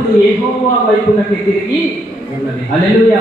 ఎల్లప్పుడూ ఏహోవా వైపునకి తిరిగి ఉన్నది. అలెలుయ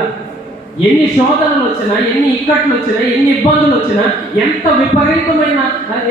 ఎన్ని శోధనలు వచ్చినా ఎన్ని ఇక్కట్లు వచ్చినా ఎన్ని ఇబ్బందులు వచ్చినా ఎంత విపరీతమైన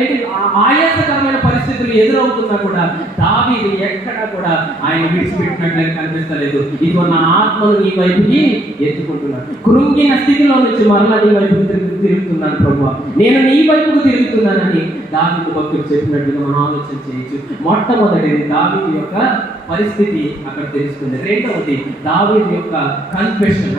ఏంటి ఆయాసకరమైన పరిస్థితులు ఎదురవుతున్నా కూడా దావీదు ఎక్కడా కూడా ఆయన విడిచిపెట్టినట్లు కనిపిస్తలేదు. ఇదిగో నా ఆత్మను నీ వైపుకి ఎత్తుకుంటున్నాను. కృంగిన స్థితిలో నుంచి మరలా నీ వైపుకు తిరుగు తిరుగుతున్నాను ప్రభు నేను నీ వైపుకు తిరుగుతున్నానని దావీదు భక్తులు చెప్పినట్టుగా మనం ఆలోచన చేయొచ్చు. మొట్టమొదటిది దావీదు యొక్క పరిస్థితి అక్కడ తెలుస్తుంది. రెండవది దావీదు యొక్క కన్ఫెషన్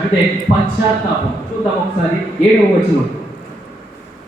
అంటే పశ్చాత్తాపం. చూద్దాం ఒకసారి ఏడవ వచనం.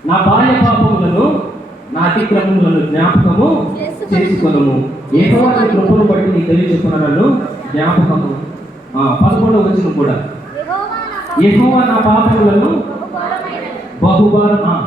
నా బాల్య పాపములను నా అతిక్రమములను జ్ఞాపకము చేసుకొనము. ఏదో కృపను బట్టి నీ తెలియచెప్పున నన్ను జ్ఞాపకము. పదకొండవ వచనం కూడా. ఎక్కువ నా పాపములను బహుఘోరమైనది.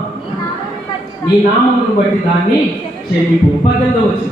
నీ నామమును బట్టి దాన్ని క్షమింపు. పద్దెనిమిదవ వచ్చిన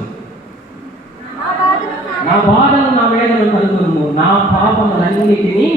నా బాధలు నా నా బాధను నా వేదన కలుగును నా పాపములన్నిటినీ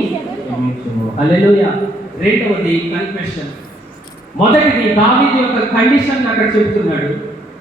క్షమించుము. హల్లెలూయా. రెండవది కన్ఫెషన్ మొదటిది దావీదు యొక్క కండిషన్ అక్కడ చెబుతున్నాడు.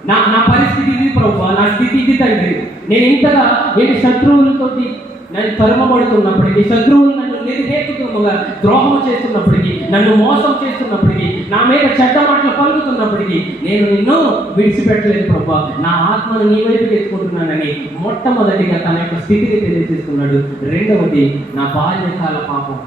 నా నా పరిస్థితి ఇది ప్రభు నా స్థితి ఇది తండ్రి. నేను ఇంతగా నేను శత్రువులతోటి నన్ను తరుమబడుతున్నప్పటికీ శత్రువులు నన్ను నిర్హేతుకముగా ద్రోహం చేస్తున్నప్పటికీ నన్ను మోసం చేస్తున్నప్పటికీ నా మీద చెడ్డ మాటలు పలుకుతున్నప్పటికీ నేను నిన్ను విడిచిపెట్టలేదు ప్రభా. నా ఆత్మను నీ వైపు ఎత్తుకుంటున్నానని మొట్టమొదటిగా తన యొక్క స్థితిని తెలియజేస్తున్నాడు. రెండవది నా బాల్యకాల పాపం.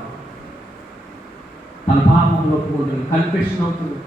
తన పాపం ఒప్పుకుంటుంది కన్ఫెషన్ అవుతుంది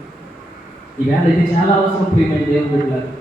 ఈవేళ ఇది చాలా అవసరం ప్రియమైన దేవుడు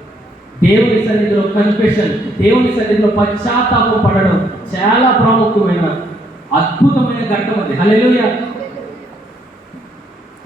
దేవుని సన్నిధిలో కన్ఫెషన్ దేవుని సన్నిధిలో పశ్చాత్తాపం పడడం చాలా ప్రాముఖ్యమైన అద్భుతమైన ఘట్టం అది. హల్లెలూయా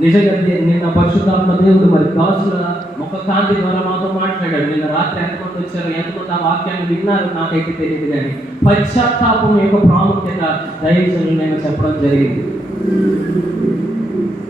నిజంగా నిన్న పరిశుద్ధాత్మ దేవుడు మరి దాసుల ముఖ కాంతి ద్వారా మాతో మాట్లాడాడు. నిన్న రాత్రి ఎంతమంది వచ్చారు ఎంతమంది ఆ వాక్యాన్ని విన్నారు నాకైతే తెలియదు కానీ పశ్చాత్తాపం యొక్క ప్రాముఖ్యత దయచేసి నేను చెప్పడం జరిగింది.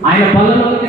ఆయన బల్లలోకి